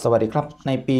สวัสดีครับ ในปี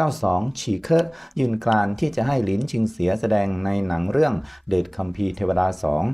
1992 ฉีเคอะยืนกรานที่จะให้หลินชิงเสียแสดงในหนังเรื่องเดชคัมภีร์เทวดาสอง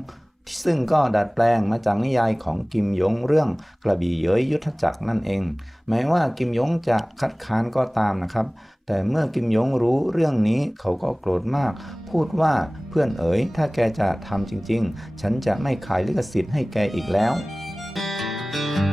ซึ่งก็ดัดแปลงมาจากนิยายของกิมยงเรื่องกระบี่เย้ยยุทธจักรนั่นเอง แม้ว่ากิมยงจะคัดค้านก็ตามนะครับ แต่เมื่อกิมยงรู้เรื่องนี้เขาก็โกรธมาก พูดว่าเพื่อนเอ๋ย ถ้าแกจะทำจริง ๆ ฉันจะไม่ขายลิขสิทธิ์ให้แกอีกแล้วใน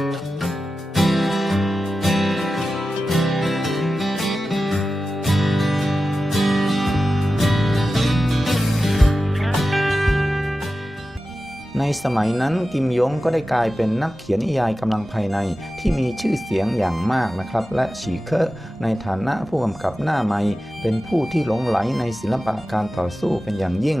สมัยนั้นกิมยงก็ได้กลายเป็นนักเขียนนิยายกำลังภายในที่มีชื่อเสียงอย่างมากนะครับ และฉีเคอในฐานะผู้กำกับหน้าใหม่ เป็นผู้ที่หลงไหลในศิลปะการต่อสู้เป็นอย่างยิ่ง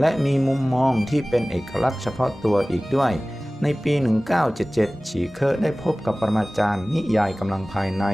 และมีมุมมองที่เป็นเอกลักษณ์เฉพาะตัวอีกด้วยในปี 1977 ฉีเคอได้พบกับปรมาจารย์นิยายกำลังภายใน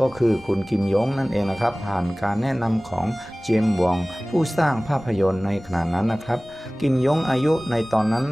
ก็คือคุณกิมยงนั่นเองนะครับ ผ่านการแนะนำของเจมส์วองผู้สร้างภาพยนตร์ในขณะนั้นนะครับ กิมยงอายุในตอนนั้น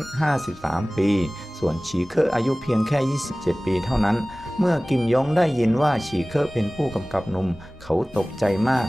53 ปี ส่วนฉีเคอะอายุเพียงแค่ 27 ปีเท่านั้น เมื่อกิมยงได้ยินว่าฉีเคอะเป็นผู้กำกับหนุ่มเขาตกใจมาก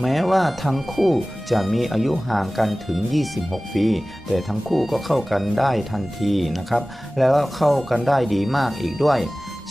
แม้ว่าทั้งคู่จะมีอายุห่างกันถึง 26 ปี แต่ทั้งคู่ก็เข้ากันได้ทันทีนะครับ แล้วก็เข้ากันได้ดีมากอีกด้วย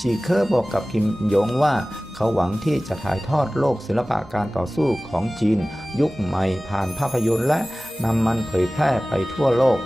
ชีเคอร์บอกกับกิมยงว่า เขาหวังที่จะถ่ายทอดโลกศิลปะการต่อสู้ของจีน ยุคใหม่ผ่านภาพยนตร์และนำมันเผยแพร่ไปทั่วโลก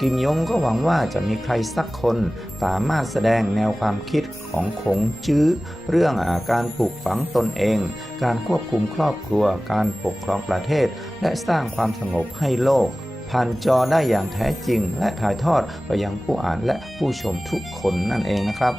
กิมยงก็หวังว่าจะมีใครสักคนสามารถแสดงแนวความคิดของคงจื้อ เรื่องอาการปลูกฝังตนเอง การควบคุมครอบครัว การปกครองประเทศ และสร้างความสงบให้โลก ผ่านจอได้อย่างแท้จริง และถ่ายทอดไปยังผู้อ่านและผู้ชมทุกคนนั่นเองนะครับ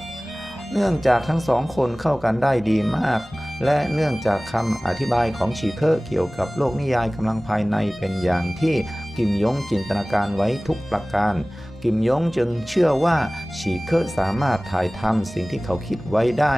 เนื่องจากทั้งสองคนเข้ากันได้ดีมาก และเนื่องจากคำอธิบายของชีเคอร์เกี่ยวกับโลกนิยายกำลังภายในเป็นอย่างที่กิมยงจินตนาการไว้ทุกประการ กิมยงจึงเชื่อว่าชีเคอร์สามารถถ่ายทำสิ่งที่เขาคิดไว้ได้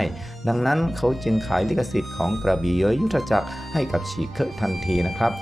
ดังนั้นเขาจึงขายลิขสิทธิ์ของกระบี่เยยยุทธจักรให้กับชีเคอร์ทันทีนะครับ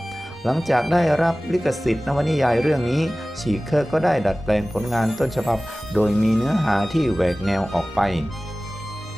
หลังจากได้รับลิขสิทธิ์นวนิยายเรื่องนี้ ฉีเคอร์ก็ได้ดัดแปลงผลงานต้นฉบับ โดยมีเนื้อหาที่แหวกแนวออกไป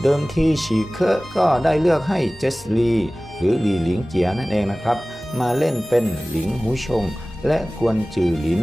เดิมทีฉีเคอก็ได้เลือกให้เจสลีหรือหลีหลิงเจียนั่นเองนะครับ มาเล่นเป็นหลิงหูชง และกวนจือหลิน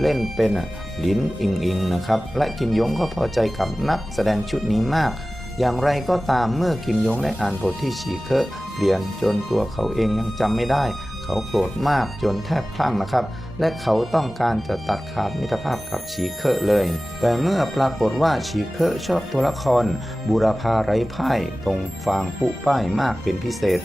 เล่นเป็นหลินอิงอิงนะครับ และกิมยงก็พอใจกับนักแสดงชุดนี้มาก อย่างไรก็ตามเมื่อกิมยงได้อ่านบทที่ฉีเคอร์เปลี่ยนจนตัวเขาเองยังจำไม่ได้ เขาโกรธมากจนแทบคลั่งนะครับ และเขาต้องการจะตัดขาดมิตรภาพกับฉีเคอร์เลย แต่เมื่อปรากฏว่าฉีเคอร์ชอบตัวละครบูรพาไร้พ่ายตรงฟางปุป้ายมากเป็นพิเศษ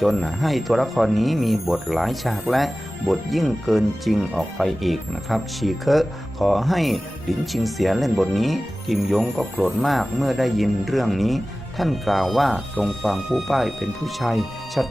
จนให้ตัวละครนี้มีบทหลายฉากและบทยิ่งเกินจริงออกไปอีกนะครับชีเคอร์ขอให้หลินชิงเสียเล่นบทนี้กิมยงก็โกรธมากเมื่อได้ยินเรื่องนี้ ท่านกล่าวว่าตรงฟางผู้ป้ายเป็นผู้ชาย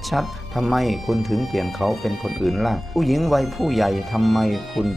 ชัดๆ ทำไมคุณถึงเปลี่ยนเขาเป็นคนอื่นล่ะ ผู้หญิงวัยผู้ใหญ่ทำไมคุณ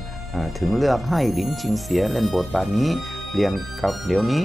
ถึงเลือกให้หลินชิงเสียเล่นบทบาทนี้เรียนกับเดี๋ยวนี้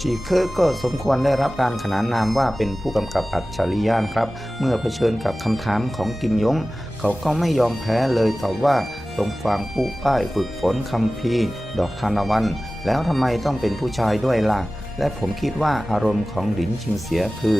ชีเคอร์ก็สมควรได้รับการขนานนามว่าเป็นผู้กำกับอัจฉริยะครับ เมื่อเผชิญกับคำถามของกิมยง เขาก็ไม่ยอมแพ้เลยตอบว่าตรงฟางผู้ป้ายฝึกฝนคำพีดอกทานวัน แล้วทำไมต้องเป็นผู้ชายด้วยล่ะ และผมคิดว่าอารมณ์ของหลินชิงเสียคือ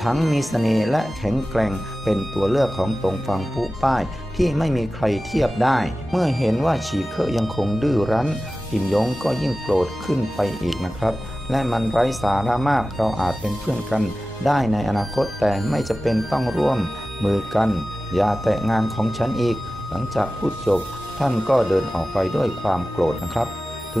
ทั้งมีเสน่ห์และแข็งแกร่งเป็นตัวเลือกของตรงฟังผู้ป้ายที่ไม่มีใครเทียบได้ เมื่อเห็นว่าฉีเคอยังคงดื้อรั้นกิมยงก็ยิ่งโกรธขึ้นไปอีกนะครับ และมันไร้สาระมากเราอาจเป็นเพื่อนกัน ได้ในอนาคตแต่ไม่จะเป็นต้องร่วมมือกัน อย่าแตะงานของฉันอีก หลังจากพูดจบ ท่านก็เดินออกไปด้วยความโกรธนะครับ ถึ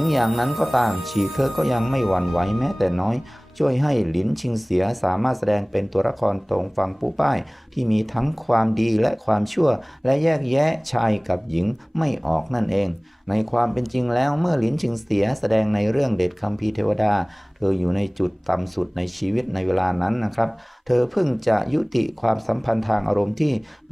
งอย่างนั้นก็ตามฉีเคอร์ก็ยังไม่หวั่นไหวแม้แต่น้อย ช่วยให้หลินชิงเสียสามารถแสดงเป็นตัวละครตรงฟังปูป้าย ที่มีทั้งความดีและความชั่ว และแยกแยะชายกับหญิงไม่ออกนั่นเอง ในความเป็นจริงแล้วเมื่อหลินชิงเสียแสดงในเรื่องเด็ดคัมภีร์เทวดา เธออยู่ในจุดต่ำสุดในชีวิตในเวลานั้นนะครับ เธอเพิ่งจะยุติความสัมพันธ์ทางอารมณ์ที่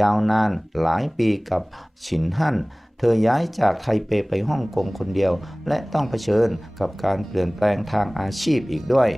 ยาวนานหลายปีกับฉินฮั่น เธอย้ายจากไทเปไปฮ่องกงคนเดียว และต้องเผชิญกับการเปลี่ยนแปลงทางอาชีพอีกด้วย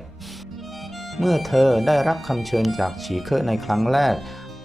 เมื่อเธอได้รับคำเชิญจากฉีเคอร์ในครั้งแรก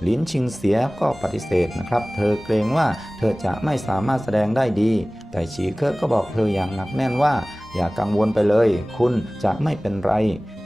ลินชิงเสียก็ปฏิเสธนะครับ เธอเกรงว่าเธอจะไม่สามารถแสดงได้ดี แต่ฉีเคอก็บอกเธออย่างหนักแน่นว่า อย่ากังวลไปเลย คุณจะไม่เป็นไร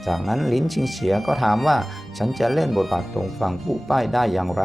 จากนั้นลินชิงเสียก็ถามว่า ฉันจะเล่นบทบาทตรงฝั่งผู้ป้ายได้อย่างไร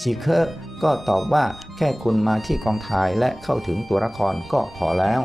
ฉีเคอ ก็ตอบว่าแค่คุณมาที่กองถ่ายและเข้าถึงตัวละครก็พอแล้ว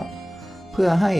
เพื่อให้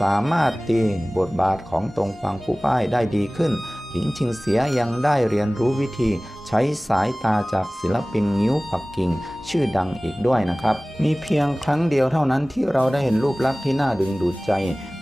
สามารถตีบทบาทของตรงฟังผู้ป้ายได้ดีขึ้นหลินชิงเสียยังได้เรียนรู้วิธี ใช้สายตาจากศิลปินงิ้วปักกิ่ง ชื่อดังอีกด้วยนะครับ มีเพียงครั้งเดียวเท่านั้นที่เราได้เห็นรูปลักษณ์ที่น่าดึงดูดใจ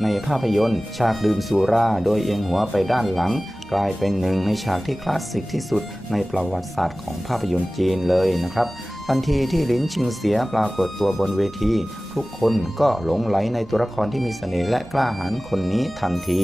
ในภาพยนตร์ ฉากดื่มสุราโดยเอียงหัวไปด้านหลัง กลายเป็นหนึ่งในฉากที่คลาสสิกที่สุดในประวัติศาสตร์ของภาพยนตร์จีนเลยนะครับ ทันทีที่ลิ้นชิงเสียปรากฏตัวบนเวที ทุกคนก็หลงไหลในตัวละครที่มีเสน่ห์และกล้าหาญคนนี้ทันที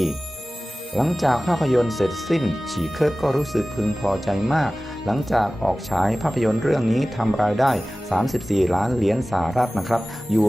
หลังจากภาพยนตร์เสร็จสิ้น ฉีเคิร์ก็รู้สึกพึงพอใจมาก หลังจากออกฉายภาพยนตร์เรื่องนี้ทำรายได้ 34 ล้านเหรียญสหรัฐนะครับอยู่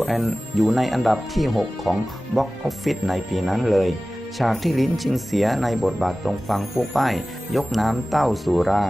อยู่ในอันดับที่ 6 ของ Box Office ในปีนั้นเลย ฉากที่ลิ้นชิงเสียในบทบาทตรงฟังผู้ป้าย ยกน้ำเต้าสุรา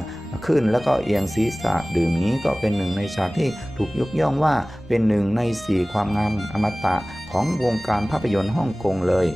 ขึ้นแล้วก็เอียงศีรษะดื่มนี้ก็เป็นหนึ่งในฉากที่ถูกยกย่องว่าเป็นหนึ่งในสี่ความงามอมตะของวงการภาพยนตร์ฮ่องกงเลย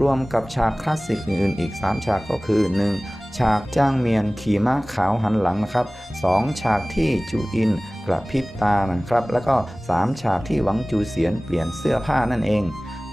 รวมกับฉากคลาสสิกอื่นๆอีก 3 ฉากก็คือ 1. ฉากจ้างเมียนขี่ม้าขาวหันหลังนะครับ 2. ฉากที่จูอินกระพริบตานะครับ แล้วก็ 3 ฉากที่หวังจูเสียนเปลี่ยนเสื้อผ้านั่นเอง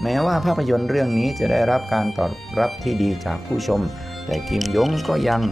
แม้ว่าภาพยนตร์เรื่องนี้จะได้รับการตอบรับที่ดีจากผู้ชม แต่กิมยงก็ยัง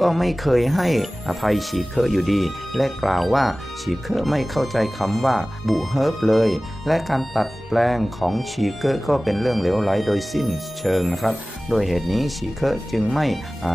ก็ไม่เคยให้อภัยฉีเคอร์อยู่ดี และกล่าวว่าฉีเคอร์ไม่เข้าใจคำว่าบุเฮิร์บเลย และการตัดแปลงของฉีเคอร์ก็เป็นเรื่องเหลวไหลโดยสิ้นเชิงนะครับ โดยเหตุนี้ฉีเคอร์จึงไม่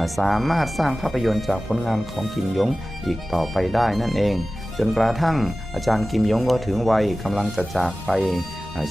าสามารถสร้างภาพยนตร์จากผลงานของกิมยงอีกต่อไปได้นั่นเอง จนกระทั่งอาจารย์กิมยงก็ถึงวัยกำลังจะจากไป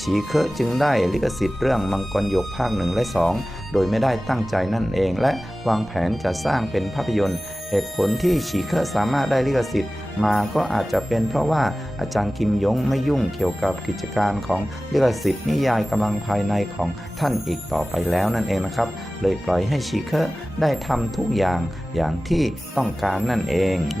ฉีเคอจึงได้ลิขสิทธิ์เรื่องมังกรหยกภาคหนึ่งและ 2 โดยไม่ได้ตั้งใจนั่นเอง และวางแผนจะสร้างเป็นภาพยนตร์เหตุผลที่ฉีเคอสามารถได้ลิขสิทธิ์มาก็อาจจะเป็นเพราะว่าอาจารย์กิมยงไม่ยุ่งเกี่ยวกับกิจการของลิขสิทธิ์นิยายกำลังภายในของท่านอีกต่อไปแล้วนั่นเองนะครับ เลยปล่อยให้ฉีเคอะได้ทำทุกอย่างอย่างที่ต้องการนั่นเอง เ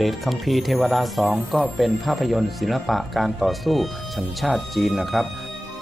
ดชคัมภีร์เทวดา2ก็เป็นภาพยนตร์ศิลปะการต่อสู้สัญชาติจีนนะครับ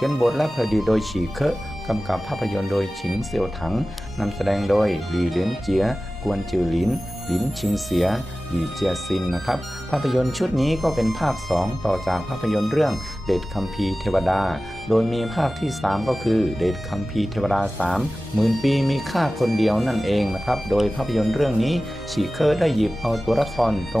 ขียนบทและผลิตโดยฉีเคอะกำกับภาพยนตร์โดยฉิงเซียวถังนำแสดงโดยหลี่เหลียนเจีย กวนจือหลินหลินชิงเสียหลี่เจียซินนะครับ ภาพยนตร์ชุดนี้ก็เป็นภาค 2 ต่อจากภาพยนตร์เรื่องเดชคัมภีร์เทวดา โดยมีภาคที่ 3 ก็คือเดชคัมภีร์เทวดา3หมื่นปีมีค่าคนเดียวนั่นเองนะครับ โดยภาพยนตร์เรื่องนี้ฉีเคอร์ได้หยิบเอาตัวละครตร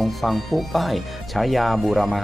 งฟังผู้ป้ายฉายาบูรมา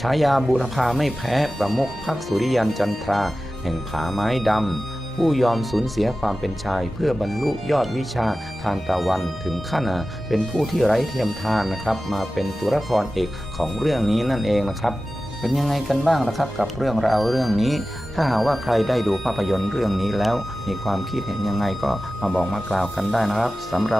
ฉายาบุรพาไม่แพ้ประมุขพักสุริยันจันทรา แห่งผาไม้ดำ ผู้ยอมสูญเสียความเป็นชาย เพื่อบรรลุยอดวิชาทานตะวันถึงขั้นเป็นผู้ที่ไร้เทียมทานนะครับ มาเป็นตัวละครเอกของเรื่องนี้นั่นเองนะครับ เป็นยังไงกันบ้างนะครับกับเรื่องราวเรื่องนี้ ถ้าหากว่าใครได้ดูภาพยนตร์เรื่องนี้แล้ว มีความคิดเห็นยังไงก็มาบอกมากล่าวกันได้นะครับสำหรั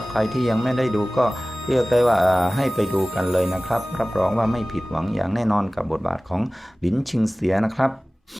บใครที่ยังไม่ได้ดูก็เรียกได้ว่าอ่าให้ไปดูกันเลยนะครับ รับรองว่าไม่ผิดหวังอย่างแน่นอนกับบทบาทของหลินชิงเสียนะครับ